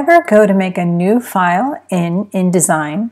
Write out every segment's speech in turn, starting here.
Ever go to make a new file in InDesign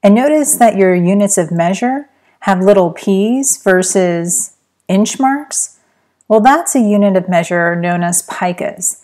and notice that your units of measure have little p's versus inch marks? Well, that's a unit of measure known as picas.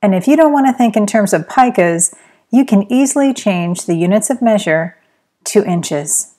And if you don't want to think in terms of picas, you can easily change the units of measure to inches.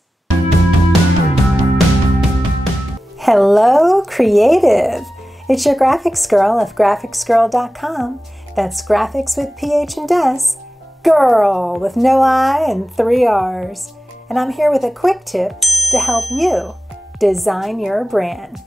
Hello, creative! It's your graphics grrrl of graphicsgrrrl.com. That's graphics with PH and S, girl with no I and three R's. And I'm here with a quick tip to help you design your brand.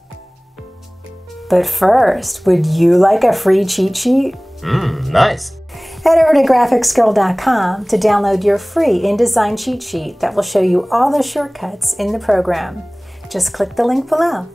But first, would you like a free cheat sheet? Mmm, nice. Head over to graphicsgrrrl.com to download your free InDesign cheat sheet that will show you all the shortcuts in the program. Just click the link below.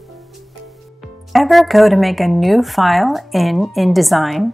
Ever go to make a new file in InDesign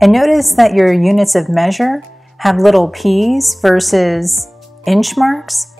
and notice that your units of measure have little p's versus inch marks?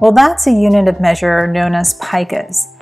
Well, that's a unit of measure known as picas.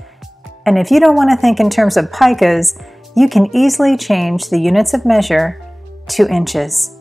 And if you don't want to think in terms of picas, you can easily change the units of measure to inches.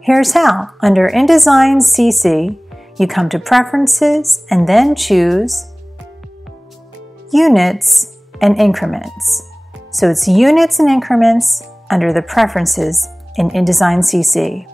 Here's how. Under InDesign CC, you come to Preferences and then choose Units and Increments. So it's Units and Increments under the Preferences in InDesign CC.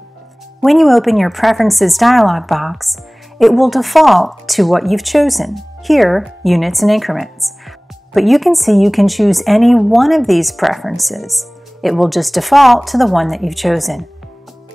When you open your Preferences dialog box, it will default to what you've chosen, here, Units and Increments. But you can see you can choose any one of these preferences. It will just default to the one that you've chosen.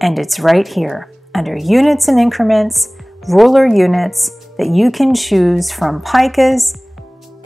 And it's right here, under Units and Increments, Ruler Units, that you can choose from picas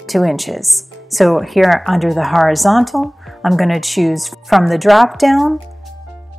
to inches. So here under the horizontal, I'm going to choose from the drop down,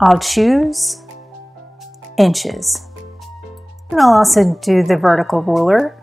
I'll choose inches. And I'll also do the vertical ruler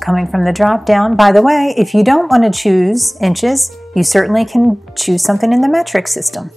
coming from the drop down. By the way, if you don't want to choose inches, you certainly can choose something in the metric system.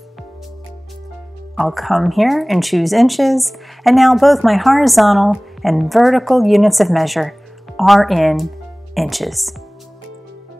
I'll come here and choose inches, and now both my horizontal and vertical units of measure are in inches.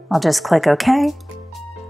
I'll just click OK.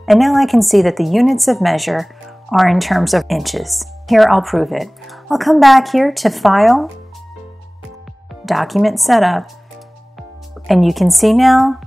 And now I can see that the units of measure are in terms of inches. Here I'll prove it. I'll come back here to File, Document Setup, and you can see now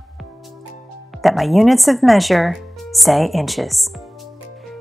that my units of measure say inches.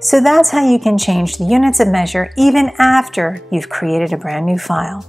So that's how you can change the units of measure even after you've created a brand new file.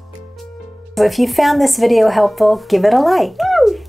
So if you found this video helpful, give it a like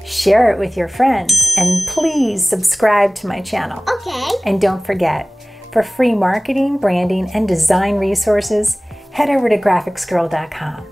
share it with your friends, and please subscribe to my channel. Okay. And don't forget, for free marketing, branding, and design resources, head over to graphicsgrrrl.com.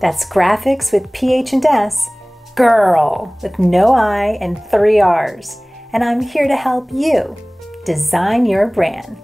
That's graphics with PH and S, girl with no I and three R's. And I'm here to help you design your brand.